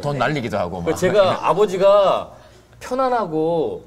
돈 날리기도 하고 막. 그러니까 제가 아버지가 편안하고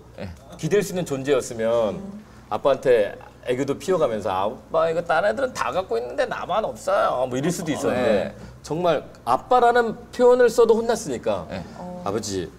기댈 수 있는 존재였으면 아빠한테 애교도 피워가면서 아빠 이거 다른 애들은 다 갖고 있는데 나만 없어요 뭐 이럴 수도 있었는데 네. 정말 아빠라는 표현을 써도 혼났으니까 네. 아버지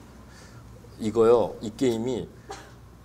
이거요 이 게임이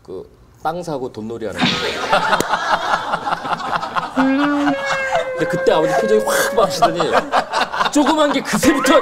그 땅 사고 돈놀이 하는 거예요. 근데 그때 아버지 표정이 확 바뀌시더니 조그만 게 그새부터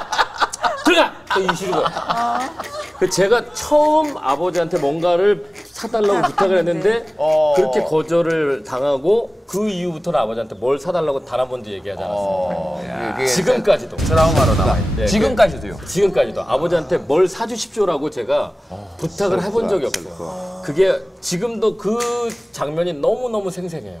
들어가! 또 거야. 그 제가 처음 아버지한테 뭔가를 사달라고 부탁을 했는데 어. 그렇게 거절을 당하고 그 이후부터는 아버지한테 뭘 사달라고 단 한 번도 얘기하지 않았어요. 어, 이게 지금까지도. 트라우마로 남아 있네. 네, 지금까지도요. 지금까지도 아버지한테 뭘 사주십시오라고 제가 부탁을 해본 적이 없어요. 그게 지금도 그 장면이 너무너무 생생해요.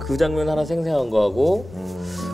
그 장면 하나 생생한 거하고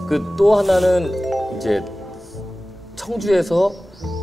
그 또 하나는 이제 청주에서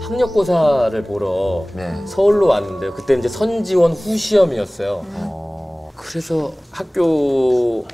학력고사를 보러 네. 서울로 왔는데요. 그때 이제 선지원 후 시험이었어요. 그래서 학교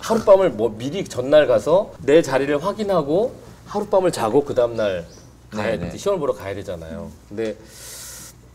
하룻밤을 뭐 미리 전날 가서 내 자리를 확인하고 하룻밤을 자고 그 다음날 가야 네, 네. 시험을 보러 가야 되잖아요. 근데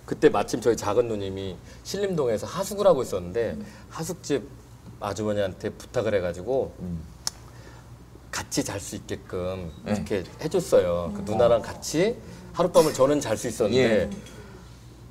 그때 마침 저희 작은 누님이 신림동에서 하숙을 하고 있었는데 하숙집 아주머니한테 부탁을 해가지고 같이 잘 수 있게끔 네. 이렇게 해줬어요. 그 누나랑 같이 하룻밤을 저는 잘 수 있었는데 예.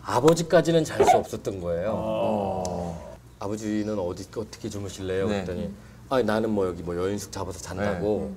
아버지까지는 잘 수 없었던 거예요. 아버지는 어디 어떻게 주무실래요? 네. 그랬더니 아 나는 뭐 여기 뭐 여인숙 잡아서 잔다고.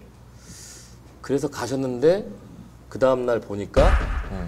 그래서 가셨는데 그 다음 날 보니까 네.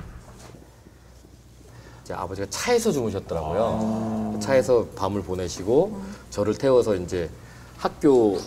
이제 아버지가 차에서 주무셨더라고요. 차에서 밤을 보내시고 저를 태워서 이제 학교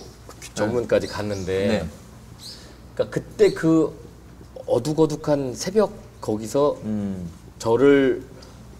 정문까지 갔는데 네. 그러니까 그때 그 어둑어둑한 새벽 거기서 음. 저를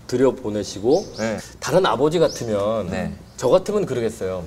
들여 보내시고 네. 다른 아버지 같으면 네. 저 같으면 그러겠어요.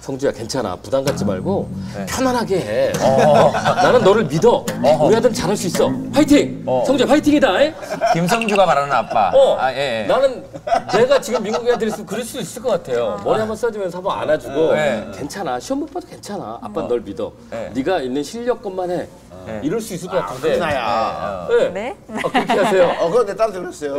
성주야 괜찮아 부담 갖지 말고 네. 편안하게 해. 어, 나는 너를 믿어. 우리 아들 잘할 수 있어. 화이팅. 어. 성주야 화이팅이다. 에? 김성주가 말하는 아빠. 어, 아, 예, 예. 나는 내가 지금 미국에 들었으면 그럴 수 있을 것 같아요. 머리 한번 써주면서 한번 안아주고 네. 괜찮아. 시험 못 봐도 괜찮아. 아빠 널 믿어. 네. 네가 있는 실력것만 해. 네. 이럴 수 있을 것 같은데. 나야. 네. 네? 아, 그렇게 하세요. 어, 그거 내 딸한테 그랬어요.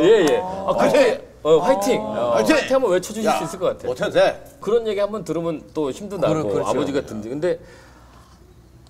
예, 예. 아, 그렇게 어, 화이팅. 어, 화이팅! 화이팅 한번 외쳐주실 야, 수 있을 것 같아요. 어떻게 돼? 그런 얘기 한번 들으면 또 힘도 나고 그렇- 그렇죠. 아버지가 든지. 근데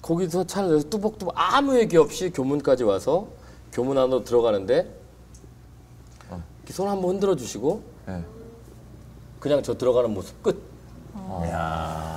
거기서 차를 내서 뚜벅뚜벅 아무 얘기 없이 교문까지 와서 교문 안으로 들어가는데 이렇게 손 한번 흔들어 주시고 네. 그냥 저 들어가는 모습 끝.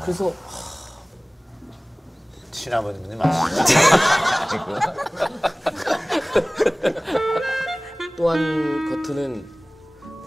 그래서 친아버님이 맞습니다. 또한 커트는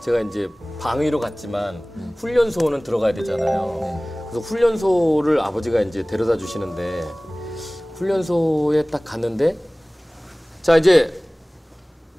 제가 이제 방위로 갔지만 훈련소는 들어가야 되잖아요. 그래서 훈련소를 아버지가 이제 데려다 주시는데 훈련소에 딱 갔는데 자 이제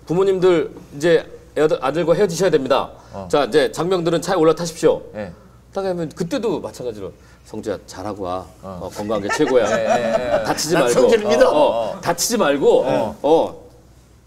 부모님들 이제 애들, 아들과 헤어지셔야 됩니다. 자 이제 장병들은 차에 올라타십시오. 예. 딱 하면 그때도 마찬가지로 성주야 잘하고 와. 어, 건강한 게 최고야. 다치지 난 말고. 성주를 믿어. 어, 어, 다치지 말고 어,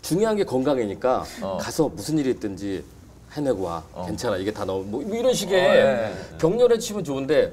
중요한 게 건강이니까 가서 무슨 일이 있든지 해내고 와. 괜찮아. 이게 다 너무 뭐 이런 식의 예. 격려를 치면 좋은데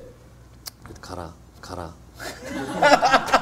가라 가라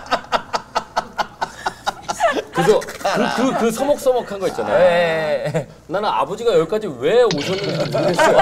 그래서 그, 그, 그 서먹서먹한 거 있잖아요 예, 예. 나는 아버지가 여기까지 왜 오셨는지 모르겠어요.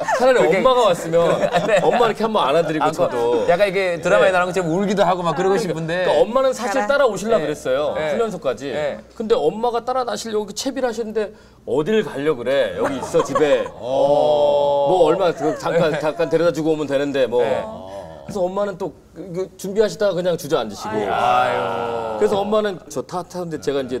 차라리 엄마가 왔으면 엄마 이렇게 한번 안아드리고 아, 저도. 그 약간 이게 드라마에 나오는 것처럼 울기도 하고 막 그러고 싶은데. 그러니까 엄마는 사실. 따라 오시려 네. 그랬어요. 네. 훈련소까지. 네. 근데 엄마가 따라 나시려고 채비를 하시는데 어딜 가려 그래? 여기 있어 집에. 뭐 얼마 그 잠깐 잠깐 데려다 주고 오면 되는데 뭐. 네. 그래서 엄마는 또 그- 그 준비하시다가 그냥 주저앉으시고. 아유. 그래서 엄마는 저 타 타는데 제가 이제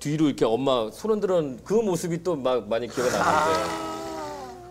뒤로 이렇게 엄마 손 흔들은 그 모습이 또 막 많이 기억이 나는데.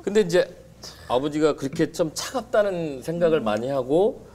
근데 이제 아버지가 그렇게 좀 차갑다는 생각을 많이 하고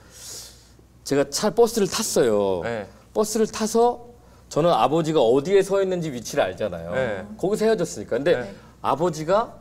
제가 차 버스를 탔어요. 네. 버스를 타서 저는 아버지가 어디에 서 있는지 위치를 알잖아요. 네. 거기서 헤어졌으니까. 근데 아버지가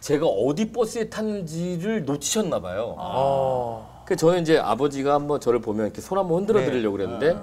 제가 어디 버스에 탔는지를 놓치셨나 봐요. 어. 그 저는 이제 아버지가 한번 저를 보면 이렇게 손 한번 흔들어 네. 드리려고 그랬는데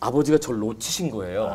아버지가 저를 놓치신 거예요.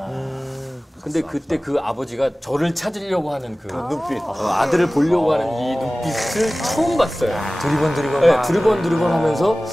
근데 그때 그 아버지가 저를 찾으려고 하는 그 눈빛, 어, 아들을 보려고 하는 이 눈빛을 처음 봤어요. 두리번 두리번 네, 막. 두리번 두리번 하면서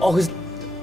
어 그래서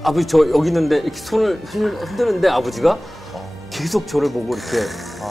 아버지 저 여기 있는데 이렇게 손을 흔- 흔드는데 아버지가 계속 저를 보고 이렇게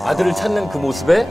아들을 찾는 그 모습에